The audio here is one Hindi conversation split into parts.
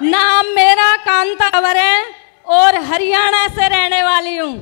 नाम मेरा कांता कंवर है और हरियाणा से रहने वाली हूँ।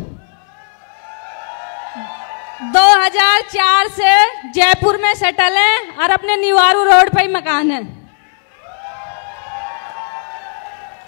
2004 से जयपुर में सेटल है और अपने निवारू रोड पर ही मकान है।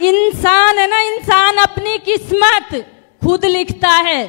इंसान है ना, इंसान अपनी किस्मत खुद लिखता है।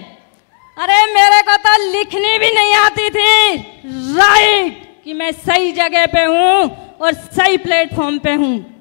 अरे मेरे को तो लिखनी भी नहीं आती थी। राइट कि मैं सही जगह पे हूँ और सही प्लेटफॉर्म पे हूँ।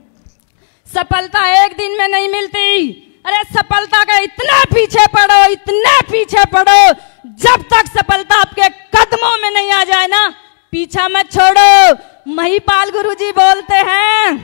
सफलता एक दिन में नहीं मिलती। अरे सफलता का इतना पीछे पड़ो, इतने पीछे पड़ो, जब तक सफलता आपके कदमों में नहीं आ जाए ना, पीछा मत छोड़ो। महिपाल गुरु जी बोलते हैं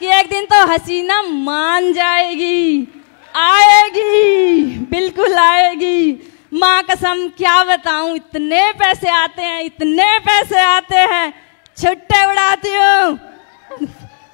कि एक दिन तो हसीना मान जाएगी, आएगी, बिल्कुल आएगी। माँ कसम, क्या बताऊँ, इतने पैसे आते हैं, इतने पैसे आते हैं। छुट्टे उड़ाती हूँ।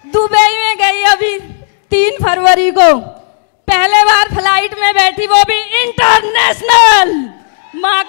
दुबई में गई अभी। तीन फरवरी को पहले बार फ़्लाइट में बैठी वो भी इंटरनेशनल। माँ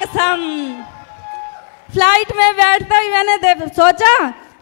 फ़्लाइट में बैठते ही मैंने सोचा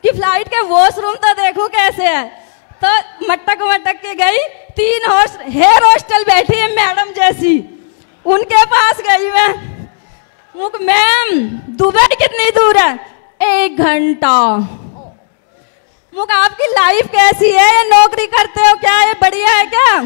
कि फ़्लाइट के वॉशरूम तो देखूँ कैसे है। तो मटक मटक के गई, तीन हेयर हॉस्टल बैठी है मैडम जैसी। उनके पास गई मैं। मैम, दुबई कितनी दूर है? एक घंटा। मुख आपकी लाइफ कैसी है? ये नौकरी करते हो क्या? ये बढ़िया है क्या?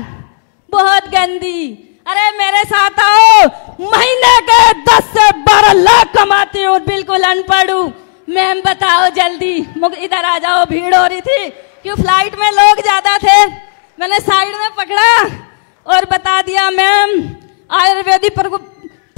बहुत गंदी। अरे मेरे साथ आओ। महीने के दस से बारह लाख कमाती हूँ बिल्कुल अनपढ़ मैम बताओ जल्दी। इधर आ जाओ, भीड़ हो रही थी। क्यों फ़्लाइट में लोग ज़्यादा थे? मैंने साइड में पकड़ा और बता दिया, मैम, आयुर्वेदिक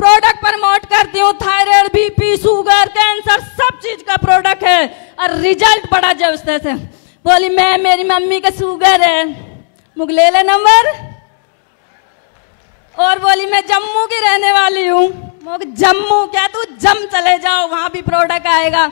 प्रोडक्ट प्रमोट करती हूँ थायराइड बीपी शुगर कैंसर सब चीज़ का प्रोडक्ट है। और रिज़ल्ट बड़ा ज़बरदस्त से बोली, मैं, मेरी मम्मी का शुगर है। मुख ले ले नंबर। और बोली, मैं जम्मू की रहने वाली हूँ। जम्मू, क्या तू जम चले जाओ, वहाँ भी प्रोडक्ट आएगा।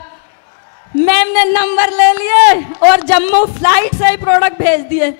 मैम ने नंबर ले लिए और जम्मू फ़्लाइट से ही प्रोडक्ट भेज दिए।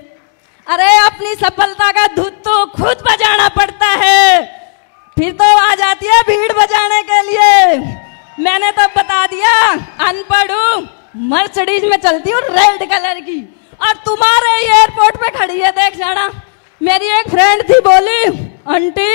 अरे, अपनी सफलता का धुत तो खुद बजाना पड़ता है। फिर तो आ जाती है भीड़ बजाने के लिए। मैंने तो बता दिया, अनपढ़ मर्सडीज में चलती हूँ रेड कलर की। और तुम्हारे एयरपोर्ट पे खड़ी है, देख जाना। मेरी एक फ्रेंड थी, बोली, आंटी,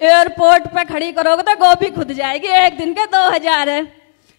एयरपोर्ट पे खड़ी करोगे तो गोभी खुद जाएगी, एक दिन के दो हज़ार है।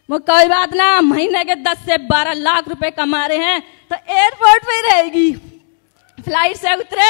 वो कोई बात ना, महीने के दस से बारह लाख रुपए कमा रहे हैं तो एयरपोर्ट पे रहेगी। फ़्लाइट से उतरे,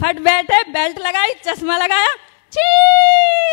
फट बैठे, बेल्ट लगाई, चश्मा लगाया ची,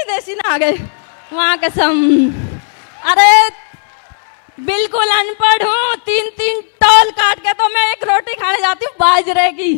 देसी ना आ गए वहाँ कसम। अरे, बिल्कुल अनपढ़ हूँ। तीन तीन टोल काट के तो मैं एक रोटी खाने जाती हूँ, बाजरे की।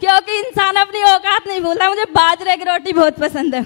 क्योंकि इंसान अपनी औकात नहीं भूलता, मुझे बाजरे की रोटी बहुत पसंद है।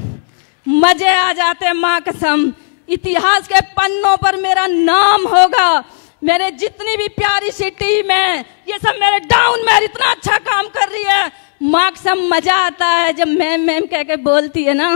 मज़े आ जाते माँ कसम। इतिहास के पन्नों पर मेरा नाम होगा। मेरे जितनी भी प्यारी सिटी में ये सब मेरे डाउन में इतना अच्छा काम कर रही है। माँ सब मज़ा आता है जब मैम मैम कह के बोलती है ना,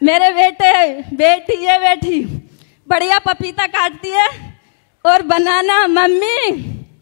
मेरे बेटे, बेटी, ये बेटी, बढ़िया पपीता काटती है और बनाना, मम्मी,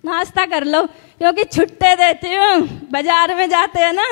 नाश्ता कर लो, क्योंकि छुट्टे देती हूँ, बाज़ार में जाते हैं ना,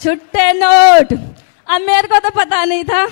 छुट्टे नोट। अब मेरे को तो पता नहीं था,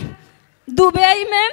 दुबई में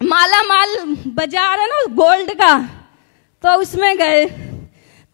माला माल बाज़ार है ना, गोल्ड का तो उसमें गए।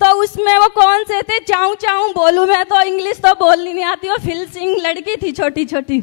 तो उसमें वो कौन से थे? चाऊ चाऊ बोलू मैं तो इंग्लिश तो बोलनी नहीं आती, वो फिल सिंह लड़की थी छोटी छोटी।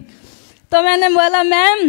तो मैंने बोला, मैम,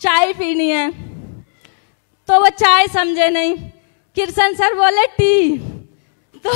चाय पीनी है। तो वो चाय समझे नहीं। किरसन सर बोले, टी। तो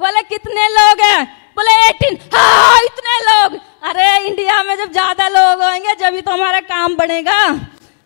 बोले, कितने लोग हैं? बोले, एटीन। हाँ इतने लोग। अरे इंडिया में जब ज़्यादा लोग होंगे, जब तो हमारा काम बनेगा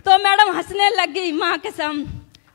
तो मैडम हंसने लगी माँ के सम।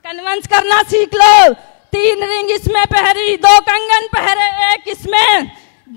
कन्वेंस करना सीख लो। तीन रिंग इसमें पहरी, दो कंगन पहरे, एक इसमें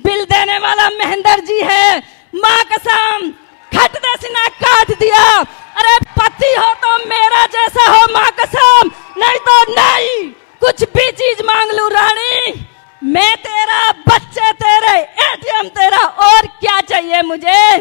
बिल देने वाला महेंद्र जी है। माँ कसम, खट दसिना काट दिया। अरे पति हो तो मेरा जैसा हो, माँ कसम। नहीं तो नहीं, कुछ भी चीज़ मांग लू रानी। मैं तेरा, बच्चे तेरे, एटीएम तेरा, और क्या चाहिए मुझे?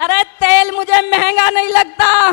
अरे तेल मुझे महँगा नहीं लगता।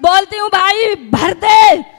बोलती हूँ, भाई, भर दे।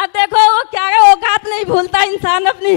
अब देखो वो क्या है औकात नहीं भूलता इंसान अपनी।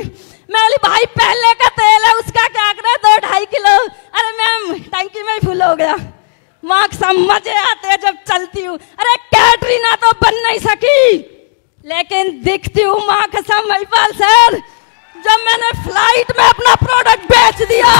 मैं बोली भाई पहले का तेल है उसका क्या करे? दो ढाई किलो। अरे मैम टंकी में फुल हो गया। वहाँ समझे आते हैं जब चलती हूँ। अरे कैटरीना तो बन नहीं सकी। लेकिन दिखती हूँ माँ कसम महिपाल सर। जब मैंने फ़्लाइट में अपना प्रोडक्ट बेच दिया?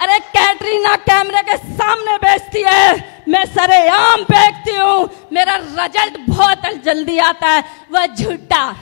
अरे कैटरीना कैमरे के सामने बेचती है। मैं सरेआम बेचती हूँ। मेरा रिज़ल्ट बहुत जल्दी आता है। वह झूठा।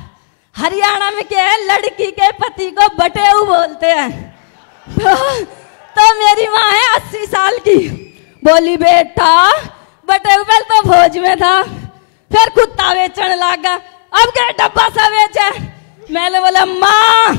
हरियाणा में क्या है? लड़की के पति को बटेऊ बोलते हैं। तो, तो मेरी माँ है अस्सी साल की। बोली बेटा बटेऊ पहले तो भोज में था। फिर कुत्ता बेचने लगा। अब क्या डब्बा सा बेचे? मैंने बोला माँ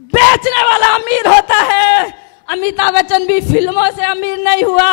बेचने वाला अमीर होता है। अमिताभ बच्चन भी फ़िल्मों से अमीर नहीं हुआ।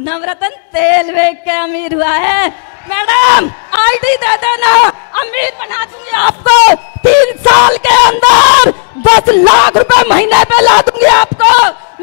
नवरत्न तेल बेच के अमीर हुआ है। मैडम आईडी दे देना। अमीर बना दूँगी आपको। तीन साल के अंदर दस लाख रुपए महीने पे ला दूँगी आपको।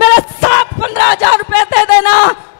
मेरे साथ पंद्रह हज़ार रूपए दे देना।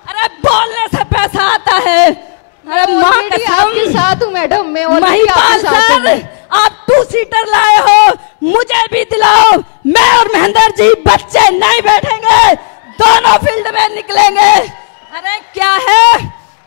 अरे बोलने से पैसा आता है। अरे माँ आपके कसम। साथ हूँ मैडम। मैं ऑलरेडी महिपाल सर आप टू सीटर लाए हो, मुझे भी दिलाओ। मैं और महेंद्र जी बच्चे नहीं बैठेंगे, दोनों फ़ील्ड में निकलेंगे। अरे क्या है?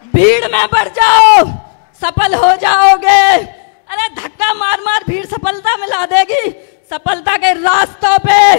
भीड़ में बढ़ जाओ, सफल हो जाओगे। अरे धक्का मार मार, भीड़ सफलता में ला देगी। सफलता के रास्तों पे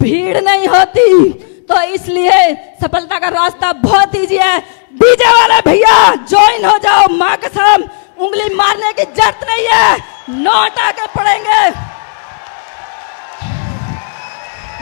भीड़ नहीं होती। तो इसलिए सफलता का रास्ता बहुत ईजी है। डीजे वाले भैया ज्वाइन हो जाओ, माँ कसम। उंगली मारने की ज़रूरत नहीं है। नोट आके पड़ेंगे।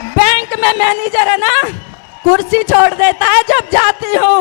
बैंक में मैनेजर है ना, कुर्सी छोड़ देता है जब जाती हूँ।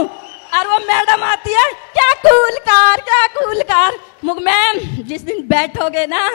और वो मैडम आती है, क्या कूल कार, क्या कूल कार? मैम, जिस दिन बैठोगे ना,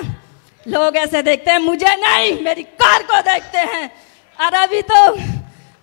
लोग ऐसे देखते हैं, मुझे नहीं, मेरी कार को देखते हैं। और अभी तो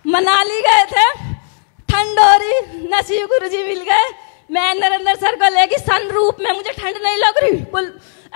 मनाली गए थे ठंड रही नसीब गुरु जी मिल गए। मैं नरेंद्र सर को लेगी सन रूप में, मुझे ठंड नहीं लग रही। बोल,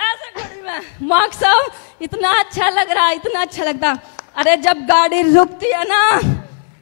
ऐसे मैं। मार्क साहब, इतना अच्छा लग रहा, इतना अच्छा लगता। अरे जब गाड़ी रुकती है ना,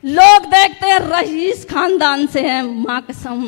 लोग देखते हैं रईस खानदान से है माँ कसम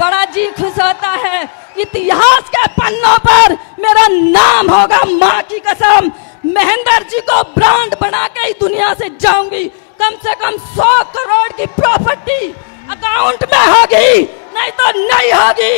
बड़ा जी खुश होता है। इतिहास के पन्नों पर मेरा नाम होगा माँ की कसम। महेंद्र जी को ब्रांड बना के ही दुनिया से जाऊँगी। कम से कम सौ करोड़ की प्रॉपर्टी। अकाउंट में होगी, नहीं तो नहीं होगी।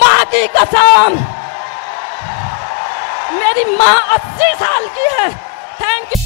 माँ की कसम। मेरी माँ अस्सी साल की है। Thank you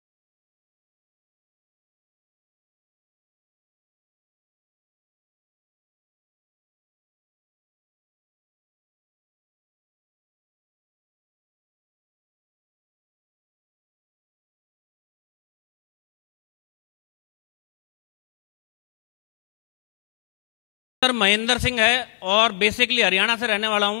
sir Mahendra Singh है और बेसिकली हरियाणा से रहने वाला हूँ।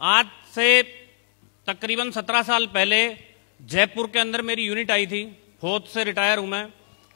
आज से तकरीबन सत्रह साल पहले जयपुर के अंदर मेरी यूनिट आई थी। फौज से रिटायर हूँ मैं।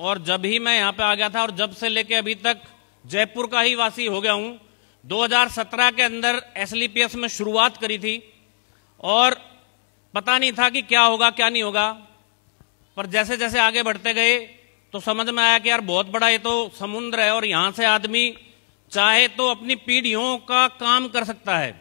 और जब ही मैं यहाँ पे आ गया था और जब से लेके अभी तक जयपुर का ही वासी हो गया हूँ 2017 के अंदर एसलीपीएस में शुरुआत करी थी। और पता नहीं था कि क्या होगा, क्या नहीं होगा। पर जैसे जैसे आगे बढ़ते गए तो समझ में आया कि यार बहुत बड़ा ये तो समुद्र है और यहाँ से आदमी चाहे तो अपनी पीढ़ियों का काम कर सकता है।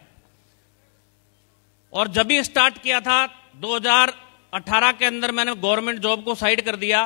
और जब भी स्टार्ट किया था 2018 के अंदर मैंने गवर्नमेंट जॉब को साइड कर दिया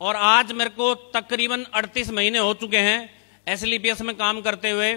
और आज मेरे को तकरीबन 38 महीने हो चुके हैं एसलीपीएस में काम करते हुए।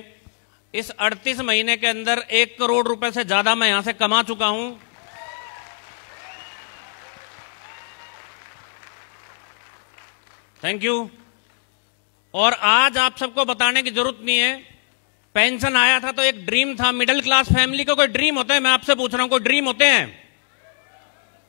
इस 38 महीने के अंदर एक करोड़ रुपए से ज़्यादा मैं यहाँ से कमा चुका हूँ। थैंक यू और आज आप सबको बताने की ज़रूरत नहीं है। पेंशन आया था तो एक ड्रीम था, मिडिल क्लास फैमिली को कोई ड्रीम होता है, मैं आपसे पूछ रहा हूँ, कोई ड्रीम होते हैं?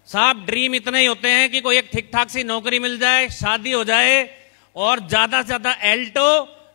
साहब, ड्रीम इतने ही होते हैं कि कोई एक ठीक ठाक सी नौकरी मिल जाए, शादी हो जाए, और ज़्यादा से ज़्यादा एल्टो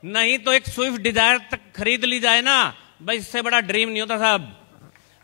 नहीं तो एक स्विफ्ट डिज़ायर तक खरीद ली जाए ना। भाई, इससे बड़ा ड्रीम नहीं होता साहब।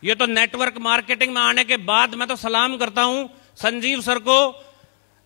ये तो नेटवर्क मार्केटिंग में आने के बाद मैं तो सलाम करता हूँ संजीव सर को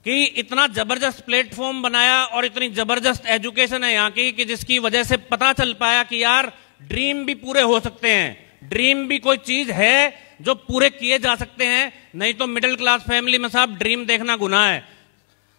कि इतना ज़बरदस्त प्लेटफॉर्म बनाया और इतनी ज़बरदस्त एजुकेशन है यहाँ की कि जिसकी वजह से पता चल पाया कि यार, ड्रीम भी पूरे हो सकते हैं। ड्रीम भी कोई चीज़ है जो पूरे किए जा सकते हैं, नहीं तो मिडिल क्लास फैमिली में साहब ड्रीम देखना गुना है।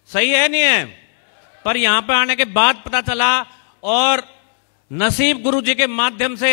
सही है नहीं है? पर यहाँ पर आने के बाद पता चला और नसीब गुरु जी के माध्यम से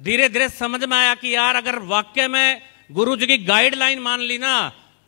धीरे धीरे समझ में आया कि यार, अगर वाक्य में गुरु जी की गाइडलाइन मान ली ना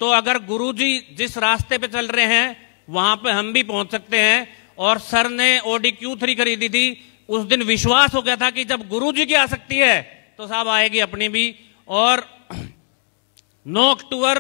तो अगर गुरुजी जिस रास्ते पे चल रहे हैं, वहाँ पे हम भी पहुँच सकते हैं। और सर ने ओडी क्यू थ्री खरीदी थी, उस दिन विश्वास हो गया था कि जब गुरुजी की आ सकती है तो साहब आएगी अपनी भी। और 9 अक्टूबर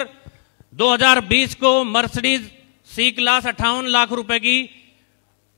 2020 को मर्सिडीज सी क्लास अट्ठावन लाख रुपए की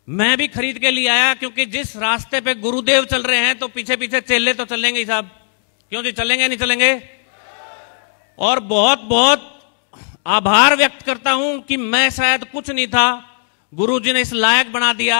मैं भी खरीद के लिए आया, क्योंकि जिस रास्ते पे गुरुदेव चल रहे हैं तो पीछे पीछे चेले तो चलेंगे ही साहब। क्यों जी, चलेंगे नहीं चलेंगे? और बहुत बहुत आभार व्यक्त करता हूँ कि मैं शायद कुछ नहीं था। गुरुजी ने इस लायक बना दिया।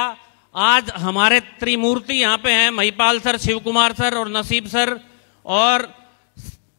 आज हमारे त्रिमूर्ति यहाँ पे हैं, महिपाल सर शिव कुमार सर और नसीब सर और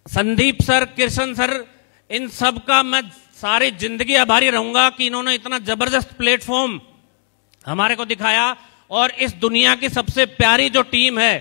संदीप सर कृष्ण सर। इन सब का मैं सारी ज़िंदगी आभारी रहूँगा कि इन्होंने इतना ज़बरदस्त प्लेटफॉर्म हमारे को दिखाया। और इस दुनिया की सबसे प्यारी जो टीम है,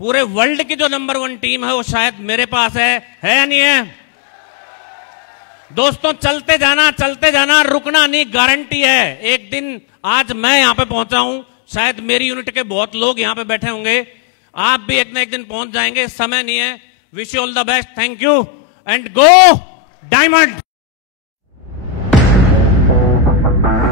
पूरे वर्ल्ड की जो नंबर वन टीम है, वो शायद मेरे पास है। है नहीं है? दोस्तों, चलते जाना चलते जाना, रुकना नहीं गारंटी है। एक दिन आज मैं यहाँ पे पहुँचा हूँ। शायद मेरी यूनिट के बहुत लोग यहाँ पे बैठे होंगे। आप भी एक ना एक दिन पहुँच जाएँगे। समय नहीं है। Wish you all the best thank you and go diamond